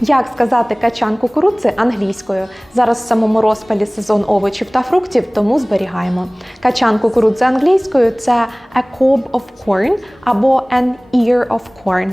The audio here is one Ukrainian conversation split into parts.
Як сказати качан кукурудзи англійською? Зараз в самому розпалі сезон овочів та фруктів, тому зберігаємо. Качан кукурудзи англійською це a cob of corn або an ear of corn.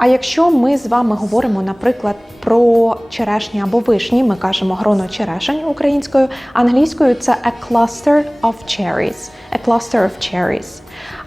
А якщо ми з вами говоримо, наприклад, про черешні або вишні, ми кажемо гроно черешень українською, англійською це a cluster of cherries. A cluster of cherries.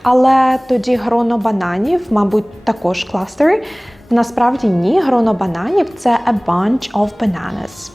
Але тоді гроно бананів, мабуть, також кластери. Насправді ні, гроно бананів це a bunch of bananas.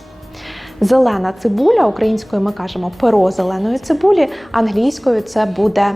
Зелена цибуля, українською ми кажемо перо зеленої цибулі, англійською це буде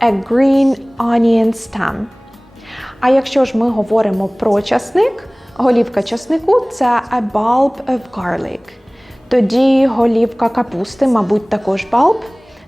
a green onion stem. А якщо ж ми говоримо про часник, голівка часнику це a bulb of garlic. Тоді голівка капусти, мабуть, також bulb.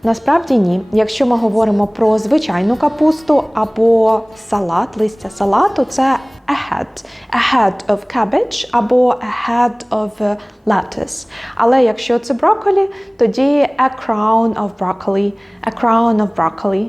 Насправді ні. Якщо ми говоримо про звичайну капусту або салат, листя салату, це a head. A head of cabbage або a head of lettuce. Але якщо це брокколі, тоді a crown of broccoli. A crown of broccoli.